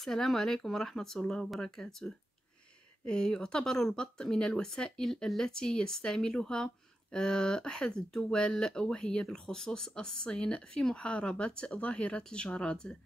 السلام عليكم ورحمة الله وبركاته. آه، يعتبر البط من الوسائل التي يستعملها آه، أحد الدول وهي بالخصوص الصين في محاربة ظاهرة الجراد.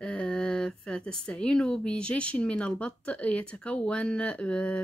آه، فتستعين بجيش من البط يتكون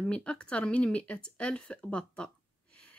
من أكثر من مئة ألف بطة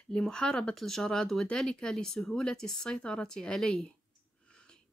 لمحاربة الجراد وذلك لسهولة السيطرة عليه.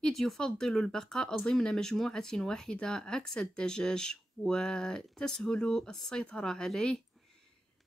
إذ يفضل البقاء ضمن مجموعة واحدة عكس الدجاج وتسهل السيطرة عليه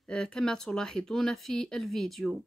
آه، كما تلاحظون في الفيديو.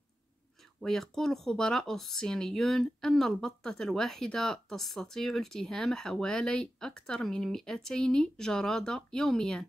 ويقول خبراء الصينيون أن البطة الواحدة تستطيع التهام حوالي أكثر من 200 جرادة يوميا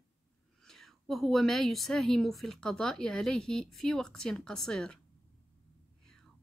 وهو ما يساهم في القضاء عليه في وقت قصير.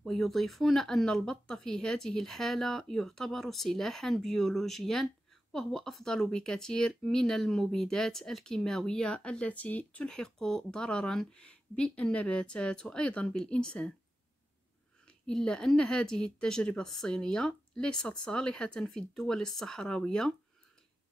ويضيفون أن البط في هذه الحالة يعتبر سلاحا بيولوجيا وهو أفضل بكثير من المبيدات الكيماوية التي تلحق ضررا بالنباتات وأيضا بالإنسان. إلا أن هذه التجربة الصينية ليست صالحة في الدول الصحراوية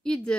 إذ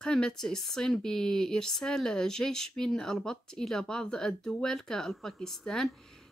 قامت الصين بإرسال جيش من البط إلى بعض الدول كالباكستان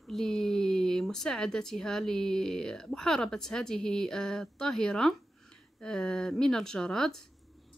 لمساعدتها لمحاربة هذه الظاهرة آه، من الجراد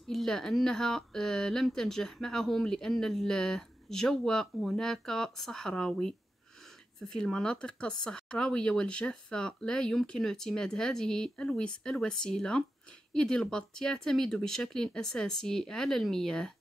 إلا أنها آه، لم تنجح معهم لأن الجو هناك صحراوي. ففي المناطق الصحراوية والجافة لا يمكن اعتماد هذه الوسيلة. إذ البط يعتمد بشكل أساسي على المياه.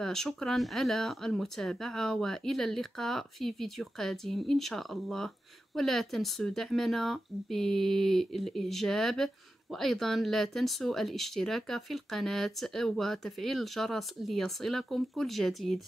فشكرا على المتابعة وإلى اللقاء في فيديو قادم إن شاء الله. ولا تنسوا دعمنا بالإعجاب وأيضا لا تنسوا الاشتراك في القناة وتفعيل الجرس ليصلكم كل جديد.